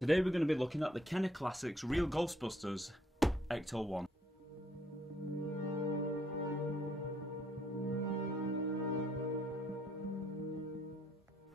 Today we're going to be looking at the Kenner Classics Real Ghostbusters Ecto 1.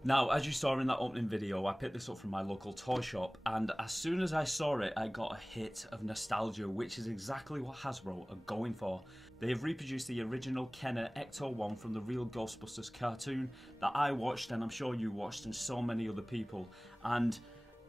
Now, as you saw in that opening video, I picked this up from my local toy shop, and as soon as I saw it, I got a hit of nostalgia, which is exactly what Hasbro are going for. They have reproduced the original Kenner Ecto 1 from the real Ghostbusters cartoon that I watched, and I'm sure you watched, and so many other people. And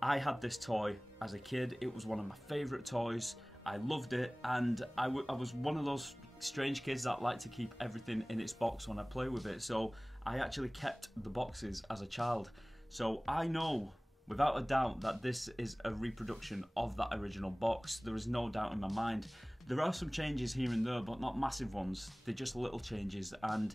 I had this toy as a kid. It was one of my favourite toys. I loved it, and I, I was one of those strange kids that like to keep everything in its box when I play with it. So I actually kept the boxes as a child. So I know without a doubt that this is a reproduction of that original box. There is no doubt in my mind. There are some changes here and there, but not massive ones. They're just little changes. And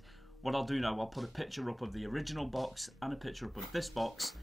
what I'll do now, I'll put a picture up of the original box and a picture up of this box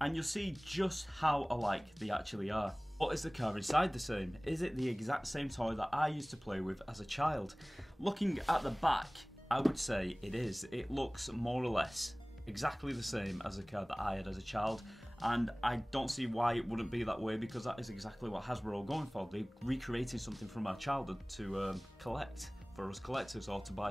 and you'll see just how alike they actually are. But is the car inside the same? Is it the exact same toy that I used to play with as a child? Looking at the back, I would say it is. It looks more or less exactly the same as the car that I had as a child and I don't see why it wouldn't be that way because that is exactly what Hasbro are going for. They're recreating something from our childhood to um, collect for us collectors or to buy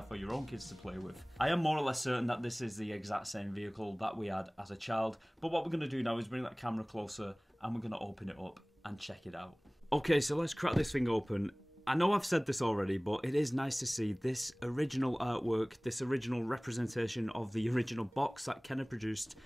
for your own kids to play with. I am more or less certain that this is the exact same vehicle that we had as a child, but what we're going to do now is bring that camera closer and we're going to open it up and check it out. Okay, so let's crack this thing open. I know I've said this already, but it is nice to see this original artwork, this original representation of the original box that Kenner produced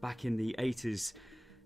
back in the 80s.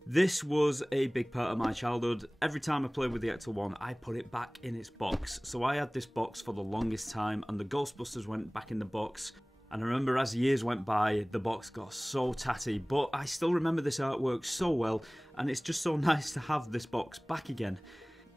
This was a big part of my childhood. Every time I played with the Ecto 1, I put it back in its box. So I had this box for the longest time, and the Ghostbusters went back in the box. And I remember as years went by, the box got so tatty, but I still remember this artwork so well, and it's just so nice to have this box back again.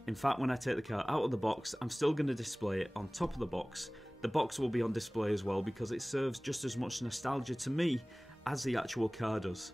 In fact, when I take the car out of the box, I'm still going to display it on top of the box. The box will be on display as well because it serves just as much nostalgia to me as the actual car does.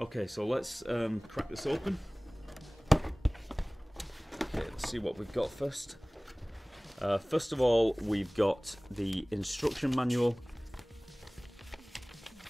Okay, so let's um, crack this open. Okay, let's see what we've got first. Uh, first of all, we've got the instruction manual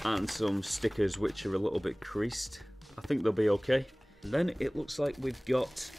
and some stickers which are a little bit creased. I think they'll be okay. then it looks like we've got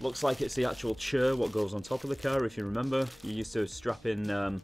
looks like it's the actual chair what goes on top of the car if you remember you used to strap in um,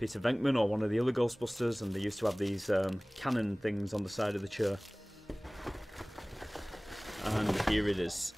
Peter Venkman or one of the other Ghostbusters and they used to have these um, cannon things on the side of the chair and here it is.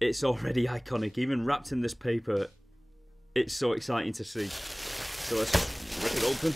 It's already iconic, even wrapped in this paper. It's so exciting to see. So let's rip it open.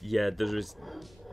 Yeah, there is,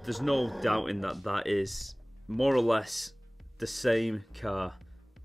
there's no doubting that that is more or less the same car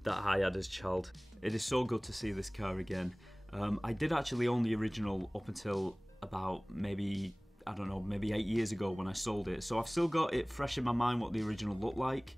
that I had as a child. It is so good to see this car again. Um, I did actually own the original up until about maybe I don't know, maybe eight years ago when I sold it. So I've still got it fresh in my mind what the original looked like.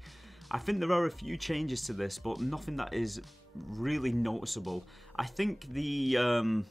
I think there are a few changes to this, but nothing that is really noticeable. I think the um,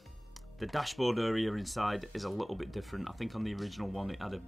the dashboard area inside is a little bit different. I think on the original one it had a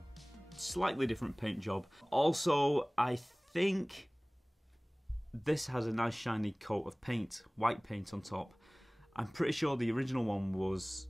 slightly different paint job. Also, I think this has a nice shiny coat of paint, white paint on top. I'm pretty sure the original one was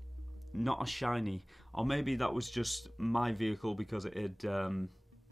not as shiny. Or maybe that was just my vehicle because it had um,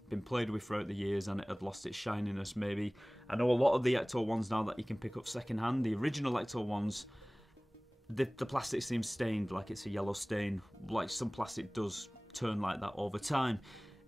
been played with throughout the years and it had lost its shininess maybe. I know a lot of the Ecto ones now that you can pick up second hand, the original Ecto ones, the, the plastic seems stained like it's a yellow stain, like some plastic does turn like that over time.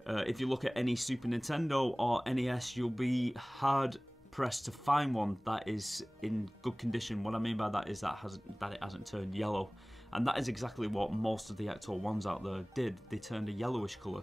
Uh, if you look at any Super Nintendo or NES, you'll be hard pressed to find one that is in good condition. What I mean by that is that hasn't that it hasn't turned yellow and that is exactly what most of the Ecto ones out there did. They turned a yellowish colour.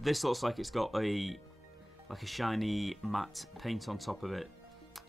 This looks like it's got a like a shiny matte paint on top of it.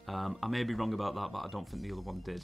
Um, I may be wrong about that, but I don't think the other one did.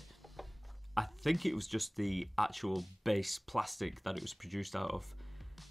I think it was just the actual base plastic that it was produced out of.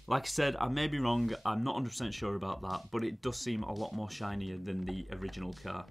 Like I said, I may be wrong, I'm not 100% sure about that, but it does seem a lot more shinier than the original car.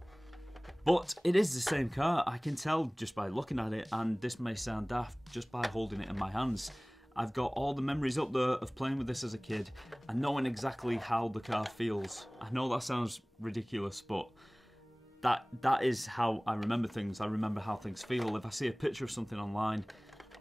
But it is the same car, I can tell just by looking at it, and this may sound daft just by holding it in my hands. I've got all the memories up there of playing with this as a kid and knowing exactly how the car feels. I know that sounds ridiculous, but that that is how I remember things. I remember how things feel. If I see a picture of something online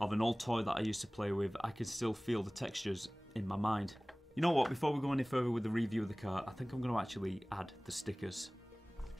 of an old toy that I used to play with, I can still feel the textures in my mind. You know what, before we go any further with the review of the car, I think I'm going to actually add the stickers.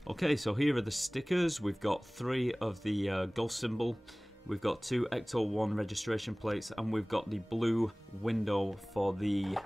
Okay, so here are the stickers. We've got three of the uh, Golf symbol, we've got two Ecto 1 registration plates, and we've got the blue window for the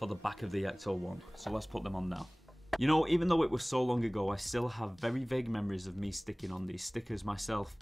for the back of the Ecto 1. So let's put them on now. You know, even though it was so long ago, I still have very vague memories of me sticking on these stickers myself.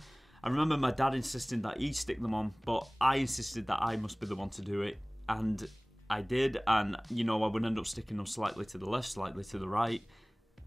I remember my dad insisting that he stick them on, but I insisted that I must be the one to do it. And I did, and you know, I would end up sticking them slightly to the left, slightly to the right,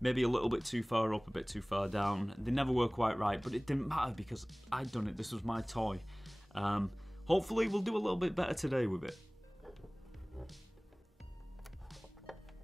maybe a little bit too far up, a bit too far down. They never were quite right, but it didn't matter because I'd done it. This was my toy. Um, hopefully, we'll do a little bit better today with it.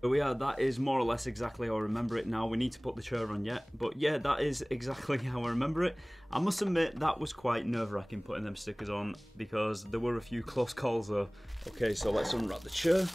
But yeah, that is more or less exactly how I remember it now. We need to put the chair on yet. But yeah, that is exactly how I remember it. I must admit, that was quite nerve-wracking putting them stickers on because there were a few close calls though. Okay, so let's unwrap the chair.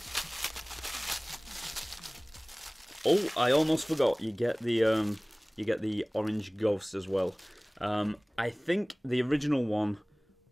Oh, I almost forgot. You get the um, you get the orange ghost as well. Um, I think the original one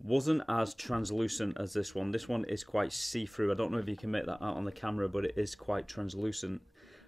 wasn't as translucent as this one. This one is quite see-through. I don't know if you can make that out on the camera, but it is quite translucent.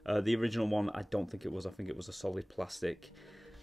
Uh, the original one, I don't think it was. I think it was a solid plastic.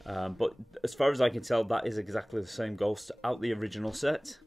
Um, but as far as I can tell, that is exactly the same ghost out the original set.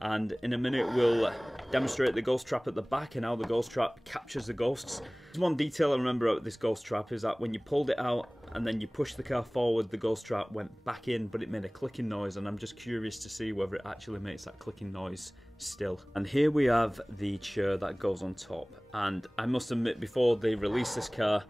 And in a minute, we'll demonstrate the ghost trap at the back and how the ghost trap captures the ghosts. One detail I remember about this ghost trap is that when you pulled it out and then you pushed the car forward, the ghost trap went back in, but it made a clicking noise, and I'm just curious to see whether it actually makes that clicking noise still. And here we have the chair that goes on top, and I must admit, before they released this car,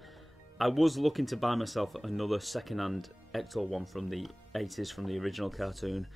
I was looking to buy myself another second-hand Ecto one from the 80s, from the original cartoon,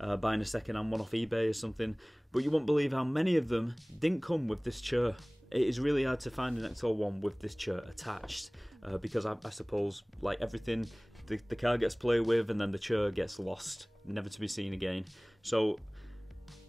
uh, buying a second-hand one off eBay or something, but you won't believe how many of them didn't come with this chair. It is really hard to find an Ecto one with this chair attached uh, because I, I, suppose, like everything, the, the car gets played with and then the chair gets lost, never to be seen again. So,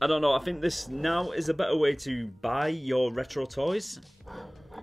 I don't know, I think this now is a better way to buy your retro toys.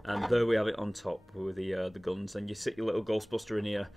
And there we have it on top with the uh, the guns, and you sit your little Ghostbuster in here,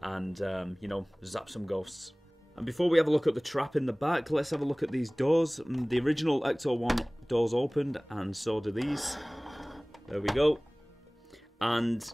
and um, you know zap some ghosts. And before we have a look at the trap in the back, let's have a look at these doors. Mm, the original Ecto 1 doors opened, and so do these. There we go. And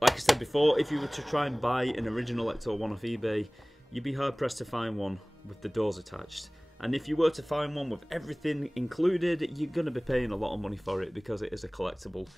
like I said before, if you were to try and buy an original Ecto 1 off eBay, you'd be hard pressed to find one with the doors attached. And if you were to find one with everything included, you're going to be paying a lot of money for it because it is a collectible.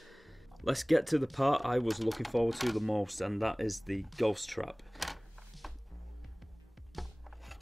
Let's get to the part I was looking forward to the most, and that is the ghost trap.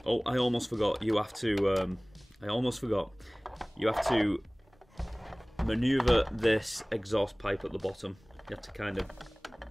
Oh, I almost forgot. You have to. Um, I almost forgot. You have to maneuver this exhaust pipe at the bottom. You have to kind of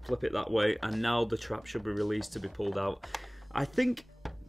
flip it that way, and now the trap should be released to be pulled out. I think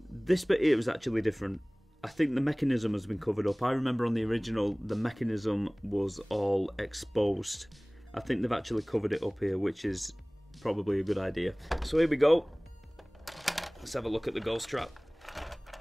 this bit here was actually different. I think the mechanism has been covered up. I remember on the original, the mechanism was all exposed. I think they've actually covered it up here, which is probably a good idea. So here we go. Let's have a look at the ghost trap.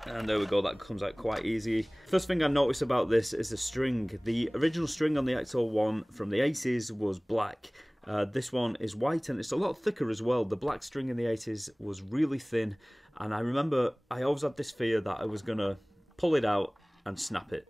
And there we go, that comes out quite easy. First thing I noticed about this is the string. The original string on the Ecto 1 from the 80s was black. Uh, this one is white and it's a lot thicker as well. The black string in the 80s was really thin and I remember I always had this fear that I was going to pull it out and snap it.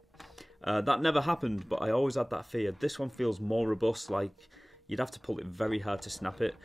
Uh, that never happened but I always had that fear. This one feels more robust like you'd have to pull it very hard to snap it.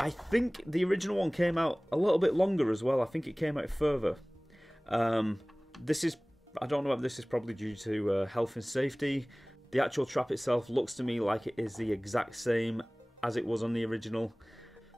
I think the original one came out a little bit longer as well. I think it came out further. Um, this is, I don't know if this is probably due to uh, health and safety. The actual trap itself looks to me like it is the exact same as it was on the original.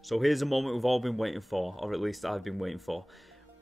So here's a moment we've all been waiting for, or at least I've been waiting for.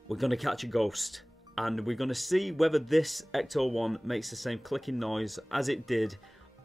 We're going to catch a ghost, and we're going to see whether this Ecto 1 makes the same clicking noise as it did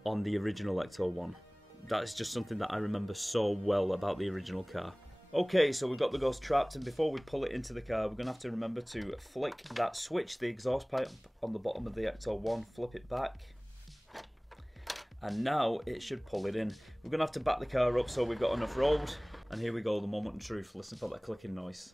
on the original Ecto 1. That is just something that I remember so well about the original car. Okay, so we've got the ghost trapped, and before we pull it into the car, we're going to have to remember to flick that switch, the exhaust pipe on the bottom of the Ecto 1, flip it back, and now it should pull it in. We're going to have to back the car up so we've got enough road. And here we go, the moment of truth. Listen for that clicking noise.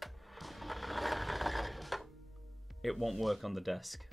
It won't work on the desk.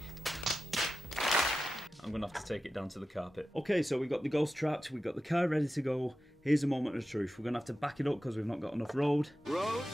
I'm going to have to take it down to the carpet. Okay, so we've got the ghost trapped, we've got the car ready to go. Here's a moment of truth. We're going to have to back it up because we've not got enough road. Roads?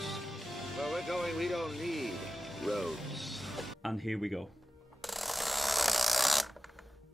Where we're going, we don't need roads. And here we go.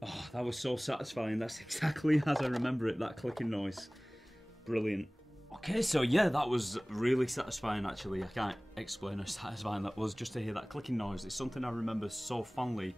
Oh, that was so satisfying. That's exactly as I remember it, that clicking noise. Brilliant. Okay, so yeah, that was really satisfying actually. I can't explain how satisfying that was just to hear that clicking noise. It's something I remember so fondly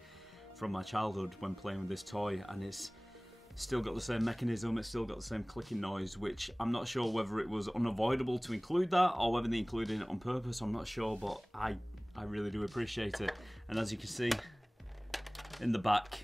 from my childhood when playing with this toy, and it's still got the same mechanism, it's still got the same clicking noise, which I'm not sure whether it was unavoidable to include that or whether they included it on purpose, I'm not sure, but I, I really do appreciate it. And as you can see, in the back,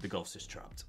the ghost is trapped.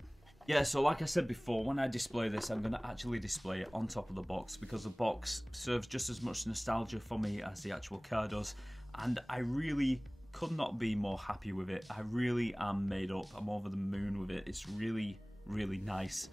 Yeah, so like I said before, when I display this, I'm going to actually display it on top of the box because the box serves just as much nostalgia for me as the actual car does. And I really could not be more happy with it. I really am made up. I'm over the moon with it. It's really, really nice.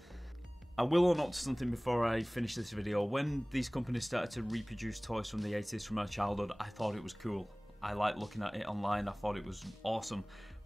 I will own up to something before I finish this video. When these companies started to reproduce toys from the 80s from our childhood, I thought it was cool. I liked looking at it online, I thought it was awesome.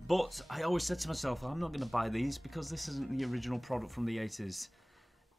But I always said to myself, I'm not going to buy these because this isn't the original product from the 80s.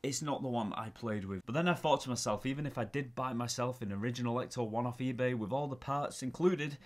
It's not the one I played with. But then I thought to myself, even if I did buy myself an original Ecto one off eBay with all the parts included,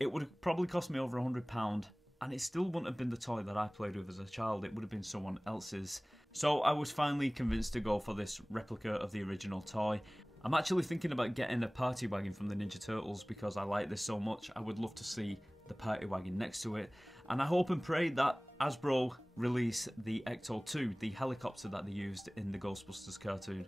it would probably cost me over a £100 and it still wouldn't have been the toy that I played with as a child, it would have been someone else's. So I was finally convinced to go for this replica of the original toy. I'm actually thinking about getting a party wagon from the Ninja Turtles because I like this so much. I would love to see the party wagon next to it. And I hope and pray that Hasbro release the Ecto 2, the helicopter that they used in the Ghostbusters cartoon,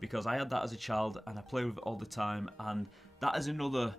because I had that as a child and I play with it all the time, and that is another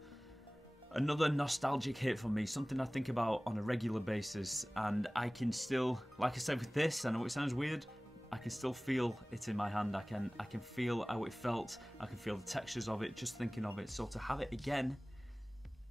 another nostalgic hit for me, something I think about on a regular basis, and I can still, like I said with this, I know it sounds weird, I can still feel it in my hand. I can I can feel how it felt. I can feel the textures of it just thinking of it. So to have it again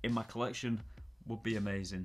in my collection would be amazing.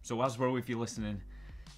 So Hasbro, if you're listening,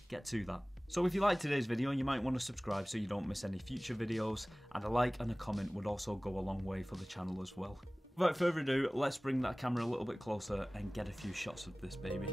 get to that. So if you like today's video, you might want to subscribe so you don't miss any future videos, and a like and a comment would also go a long way for the channel as well. Without further ado, let's bring that camera a little bit closer and get a few shots of this baby.